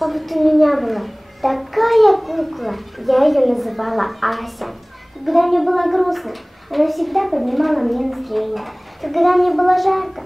А вот у меня была такая кукла, я ее называла Ася. Когда мне было грустно, она всегда поднимала мне настроение. Когда мне было жарко,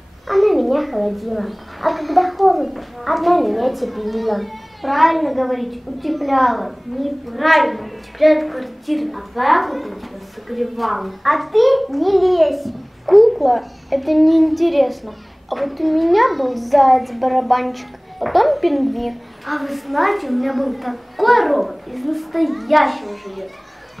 она меня холодила. А когда холодно, она меня теплила. Правильно говорить, утепляла. Неправильно, утепляет квартиру, а твоя кукла тебя согревала. А ты не лезь. Кукла – это неинтересно. А вот у меня был заяц-барабанчик, потом пингвин. А вы знаете, у меня был такой робот из настоящего железа. В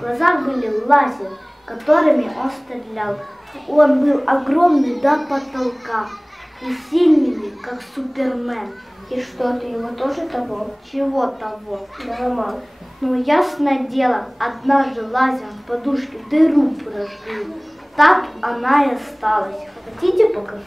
глазах были лазеры, которыми он стрелял. Он был огромный до потолка и сильный, как Супермен. И что, ты его тоже того? Чего того? Доломал. Ну, ясное дело, однажды лазером в подушке дыру прожгли. Так она и осталась. Хотите покажу?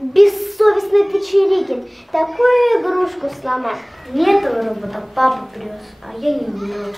Бессовестный ты Чирикин, такую игрушку сломал. Мне этого робота папа привез, а я не верю.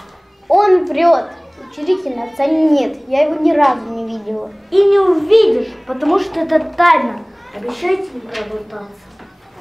Он врет. У Чирикина отца нет, я его ни разу не видела. И не увидишь, потому что это тайна. Обещайте не проболтаться.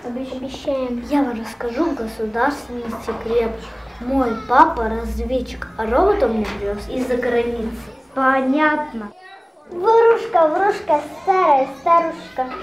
Обещаем. Я вам расскажу государственный секрет. Мой папа разведчик, а робот он мне привез из-за границы. Понятно. Врушка, врушка, старая старушка.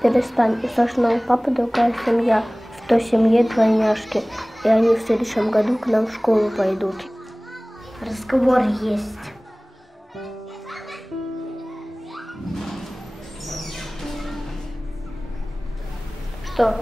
Перестань, у Сашиного папы другая семья. В той семье двойняшки, и они в следующем году к нам в школу пойдут. Разговор есть. Что?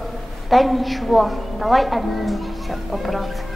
Да ничего, давай обнимемся, по-братски.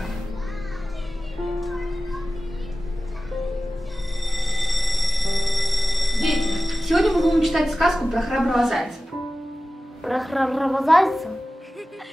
Мы будем читать сказку про храброго зайца. Про храброго зайца?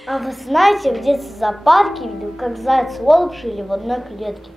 А вы знаете, в детстве в зоопарке видел, как заяц волк жили в одной клетке.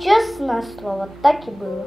Честное слово, так и было.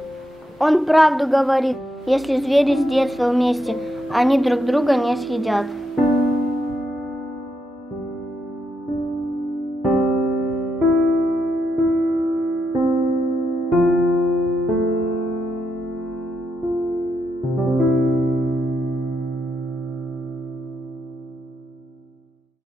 Он правду говорит. Если звери с детства вместе, они друг друга не съедят.